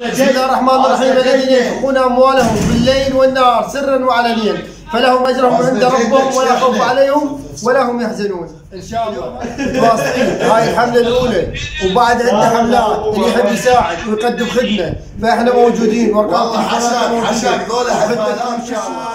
بسم الله الرحمن الرحيم. الذين ينفقون أموالهم بالليل والنهار سرا وعلانيا. فلهم أجرهم عند ربهم ولا خوف عليهم ولا هم يحزنون. إن شاء الله. متواصلين هاي الحملة الأولى. وبعد عندنا حملات. اللي يحب يساعد ويقدم خدمة. فإحنا موجودين. وارقام والله حسن حسن. ذولا خدمتكم ان شاء الله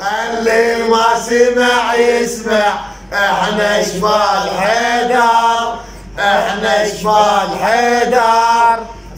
خلي ما سمع يسمع. إحنا شمال حيدر إحنا شمال حيدر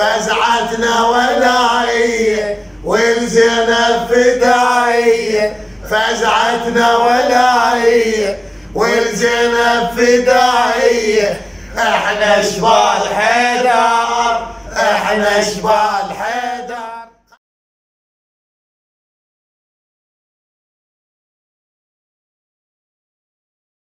فزعتنا ولاية والزينب فداية فزعتنا ولاية والزينب فداية إحنا شمال حيدر إحنا شمال حيدر.